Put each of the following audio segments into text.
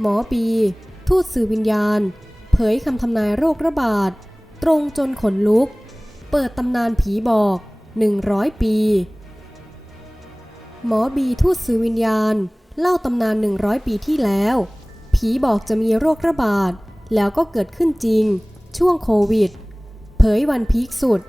หมอบีทูตสื่อวิญญาณ เผยคำทำนายโรคระบาด ตรงจนขนลุก เปิดตำนานผีบอก 100 ปี หมอบีทูตสื่อวิญญาณ เล่าตำนาน 100 ปีที่แล้ว ผีบอกจะมีโรคระบาด แล้วก็เกิดขึ้นจริง ช่วงโควิด เผยวันพีคสุด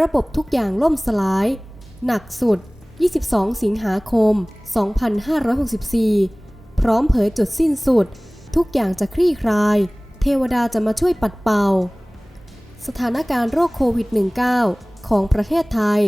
ระบบทุกอย่างล่มสลาย หนักสุด 22 สิงหาคม 2564 พร้อมเผยจุดสิ้นสุด ทุกอย่างจะคลี่คลาย เทวดาจะมาช่วยปัดเป่า สถานการณ์โรคโควิด -19 ของประเทศไทย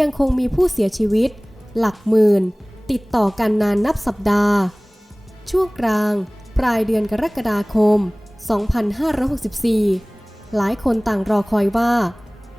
ยังคงมีผู้เสียชีวิต หลักหมื่น ติดต่อกันนานนับสัปดาห์ ช่วงกลาง ปลายเดือนกรกฎาคม 2564 หลายคนต่างรอคอยว่า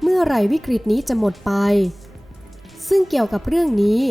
เมื่อไหร่วิกฤตนี้จะหมดไป ซึ่งเกี่ยวกับเรื่องนี้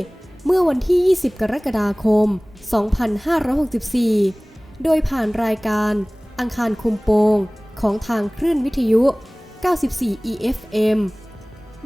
เมื่อวันที่ 20 กรกฎาคม 2564 โดยผ่านรายการอังคารคุมโปงของทางคลื่นวิทยุ 94 EFM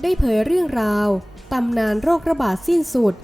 ได้เผยเรื่องราวตำนานโรคระบาดสิ้นสุด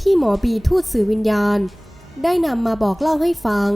ที่หมอบีทูตสื่อวิญญาณ ได้นำมาบอกเล่าให้ฟัง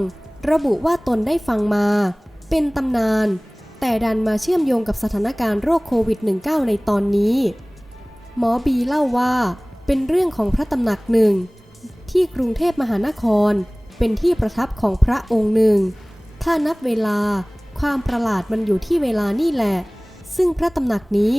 ระบุว่าตนได้ฟังมา เป็นตำนาน แต่ดันมาเชื่อมโยงกับสถานการณ์โรคโควิด -19 ในตอนนี้ หมอบีเล่าว่า เป็นเรื่องของพระตำหนักหนึ่ง ที่กรุงเทพมหานคร เป็นที่ประทับของพระองค์หนึ่ง ถ้านับเวลาความประหลาดมันอยู่ที่เวลานี่แหละ ซึ่งพระตำหนักนี้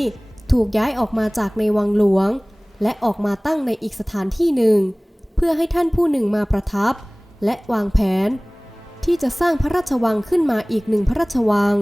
ถูกย้ายออกมาจากในวังหลวง และออกมาตั้งในอีกสถานที่หนึ่ง เพื่อให้ท่านผู้หนึ่งมาประทับ และวางแผน ที่จะสร้างพระราชวังขึ้นมาอีกหนึ่งพระราชวัง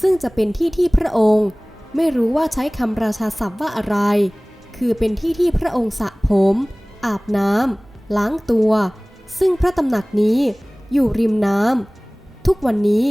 ซึ่งจะเป็นที่ที่พระองค์ ไม่รู้ว่าใช้คำราชาศัพท์ว่าอะไร คือเป็นที่ที่พระองค์สระผม อาบน้ำล้างตัว ซึ่งพระตำหนักนี้อยู่ริมน้ำทุกวันนี้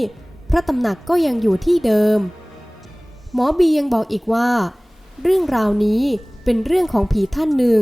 พระตำหนักก็ยังอยู่ที่เดิม หมอบียังบอกอีกว่า เรื่องราวนี้เป็นเรื่องของผีท่านหนึ่ง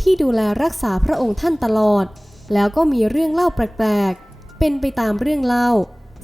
ที่ดูแลรักษาพระองค์ท่านตลอด แล้วก็มีเรื่องเล่าแปลกๆเป็นไปตามเรื่องเล่า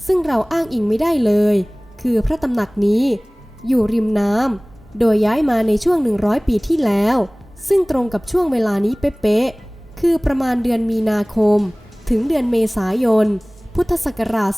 ซึ่งเราอ้างอิงไม่ได้เลย คือพระตำหนักนี้ อยู่ริมน้ำ โดยย้ายมาในช่วง 100 ปีที่แล้ว ซึ่งตรงกับช่วงเวลานี้เป๊ะๆ คือประมาณเดือนมีนาคม ถึงเดือนเมษายน พุทธศักราช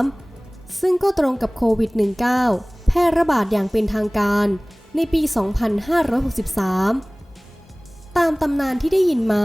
2463 ซึ่งก็ตรงกับโควิด -19 แพร่ระบาดอย่างเป็นทางการในปี 2563 ตามตำนานที่ได้ยินมา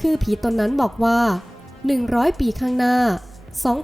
คือผีตนนั้นบอกว่า 100 ปีข้างหน้า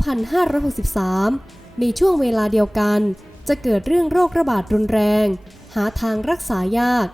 2563 ในช่วงเวลาเดียวกัน จะเกิดเรื่องโรคระบาดรุนแรง หาทางรักษายาก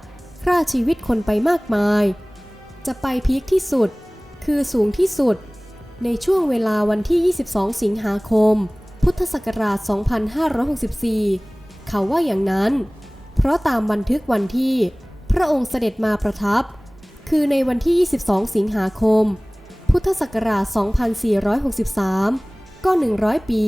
ฆ่าชีวิตคนไปมากมาย จะไปพีคที่สุด คือสูงที่สุด ในช่วงเวลาวันที่ 22 สิงหาคม พุทธศักราช 2564 เขาว่าอย่างนั้น เพราะตามบันทึกวันที่ พระองค์เสด็จมาประทับ คือในวันที่ 22 สิงหาคม พุทธศักราช 2463 ก็ 100 ปี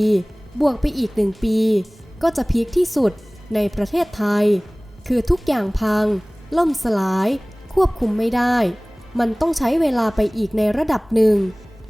บวกไปอีก 1 ปี ก็จะพีคที่สุดในประเทศไทย คือทุกอย่างพัง ล่มสลาย ควบคุมไม่ได้ มันต้องใช้เวลาไปอีกในระดับหนึ่ง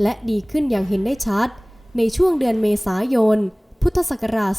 และดีขึ้นอย่างเห็นได้ชัด ในช่วงเดือนเมษายน พุทธศักราช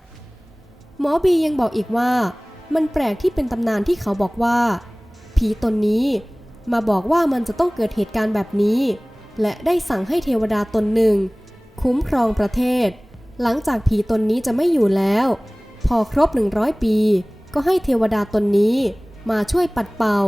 2565 หมอบียังบอกอีกว่า มันแปลกที่เป็นตำนานที่เขาบอกว่า ผีตนนี้มาบอกว่ามันจะต้องเกิดเหตุการณ์แบบนี้ และได้สั่งให้เทวดาตนหนึ่ง คุ้มครองประเทศ หลังจากผีตนนี้จะไม่อยู่แล้ว พอครบ 100 ปี ก็ให้เทวดาตนนี้มาช่วยปัดเป่า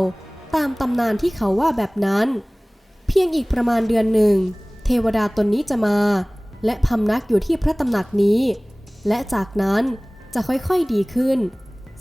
ตามตำนานที่เขาว่าแบบนั้น เพียงอีกประมาณเดือนหนึ่ง เทวดาตนนี้จะมา และพำนักอยู่ที่พระตำหนักนี้ และจากนั้นจะค่อยๆดีขึ้น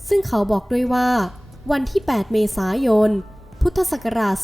ซึ่งเขาบอกด้วยว่า วันที่ 8 เมษายน พุทธศักราช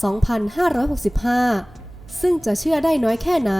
2565 ซึ่งจะเชื่อได้น้อยแค่ไหน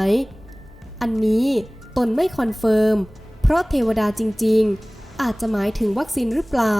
อันนี้ ตนไม่คอนเฟิร์ม เพราะเทวดาจริงๆ อาจจะหมายถึงวัคซีนหรือเปล่า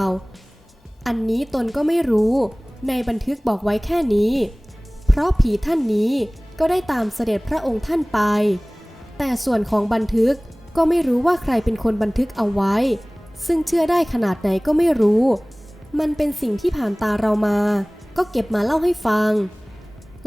อันนี้ตนก็ไม่รู้ ในบันทึกบอกไว้แค่นี้ เพราะผีท่านนี้ก็ได้ตามเสด็จพระองค์ท่านไป แต่ส่วนของบันทึกก็ไม่รู้ว่าใครเป็นคนบันทึกเอาไว้ ซึ่งเชื่อได้ขนาดไหนก็ไม่รู้ มันเป็นสิ่งที่ผ่านตาเรามา ก็เก็บมาเล่าให้ฟัง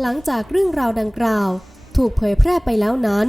หลังจากเรื่องราวดังกล่าว ถูกเผยแพร่ไปแล้วนั้น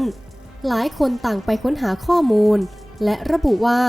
หลายคนต่างไปค้นหาข้อมูล และระบุว่า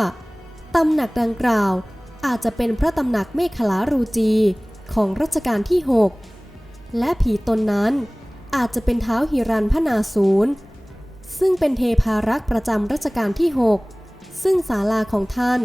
ตำหนักดังกล่าว อาจจะเป็นพระตำหนักเมฆขลารูจีของรัชกาลที่ 6 และผีตนนั้นอาจจะเป็นเท้าหิรันพนาศูนย์ซึ่งเป็นเทพารักษ์ประจำรัชกาลที่ 6 ซึ่งศาลาของท่าน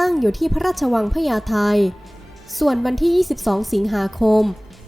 ตั้งอยู่ที่พระราชวังพญาไทส่วนวันที่ 22 สิงหาคม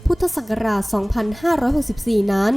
พุทธศักราช 2564 นั้น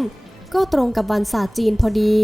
ก็ตรงกับวันศาสตร์จีนพอดี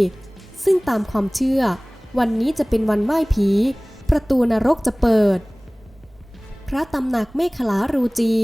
ซึ่งตามความเชื่อ วันนี้จะเป็นวันไหว้ผี ประตูนรกจะเปิด พระตำหนักเมขลารูจี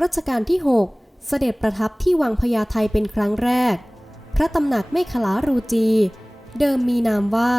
รัชกาลที่ 6 เสด็จประทับที่วังพญาไทเป็นครั้งแรก พระตำหนักเมขลารูจี เดิมมีนามว่า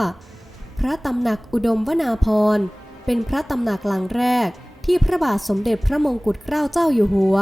พระตำหนักอุดมวนาพร เป็นพระตำหนักหลังแรกที่พระบาทสมเด็จพระมงกุฎเกล้าเจ้าอยู่หัว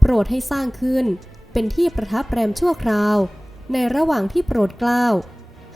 โปรดให้สร้างขึ้น เป็นที่ประทับแรมชั่วคราว ในระหว่างที่โปรดเกล้า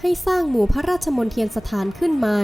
ให้สร้างหมู่พระราชมนเทียนสถานขึ้นใหม่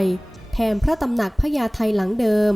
แทนพระตำหนักพญาไทหลังเดิม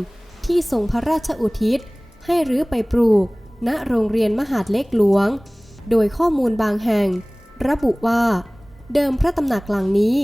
ที่ทรงพระราชอุทิศ ให้รื้อไปปลูก ณโรงเรียนมหาดเล็กหลวง โดยข้อมูลบางแห่ง ระบุว่า เดิมพระตำหนักหลังนี้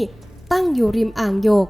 ตั้งอยู่ริมอ่างยก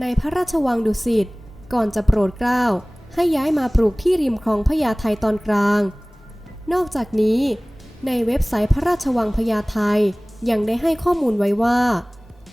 ในพระราชวังดุสิตก่อนจะโปรดเกล้าให้ย้ายมาปลูกที่ริมคลองพญาไทตอนกลาง นอกจากนี้ ในเว็บไซต์พระราชวังพญาไทยังได้ให้ข้อมูลไว้ว่า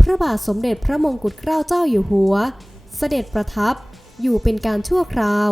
ระบาทสมเด็จพระมงกุฎเกล้าเจ้าอยู่หัว เสด็จประทับอยู่เป็นการชั่วคราว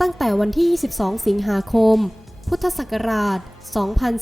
ตั้งแต่วันที่ 22 สิงหาคม พุทธศักราช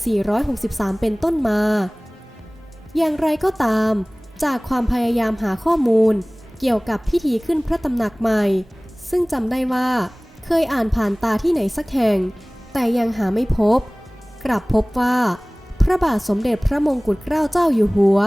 2463 เป็นต้นมา อย่างไรก็ตาม จากความพยายามหาข้อมูล เกี่ยวกับพิธีขึ้นพระตำหนักใหม่ ซึ่งจำได้ว่าเคยอ่านผ่านตาที่ไหนสักแห่ง แต่ยังหาไม่พบ กลับพบว่า พระบาทสมเด็จพระมงกุฎเกล้าเจ้าอยู่หัว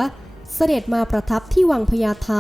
เสด็จมาประทับที่วังพญาไท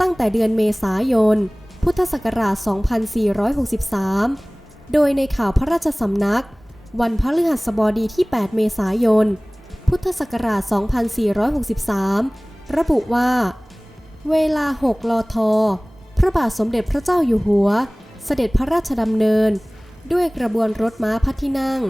ตั้งแต่เดือนเมษายน พุทธศักราช 2463 โดยในข่าวพระราชสำนัก วันพฤหัสบดีที่ 8 เมษายน พุทธศักราช 2463 ระบุว่า เวลา 6 ลท พระบาทสมเด็จพระเจ้าอยู่หัว เสด็จพระราชดำเนิน ด้วยกระบวนรถม้าพระที่นั่ง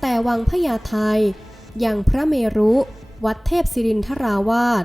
แต่วังพญาไทยยังพระเมรุ วัดเทพศิรินทราวาส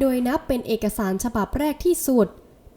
โดยนับเป็นเอกสารฉบับแรกที่สุด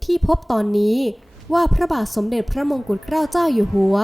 ที่พบตอนนี้ว่าพระบาทสมเด็จพระมงกุฎเกล้าเจ้าอยู่หัว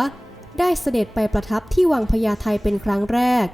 ได้เสด็จไปประทับที่วังพญาไทเป็นครั้งแรก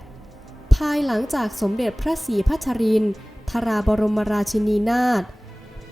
ภายหลังจากสมเด็จพระศรีพัชรินทราบรมราชินีนาถ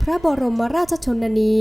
พระบรมราชชนนี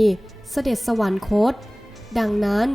เสด็จสวรรคต ดังนั้น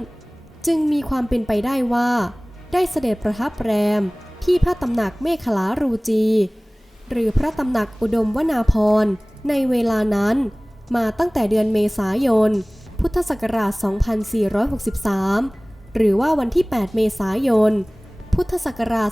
จึงมีความเป็นไปได้ว่า ได้เสด็จประทับแรมที่พระตำหนักเมขลารูจี หรือพระตำหนักอุดมวนาพร ในเวลานั้น มาตั้งแต่เดือนเมษายน พุทธศักราช 2463 หรือว่าวันที่ 8 เมษายน พุทธศักราช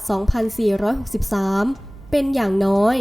2463 เป็นอย่างน้อย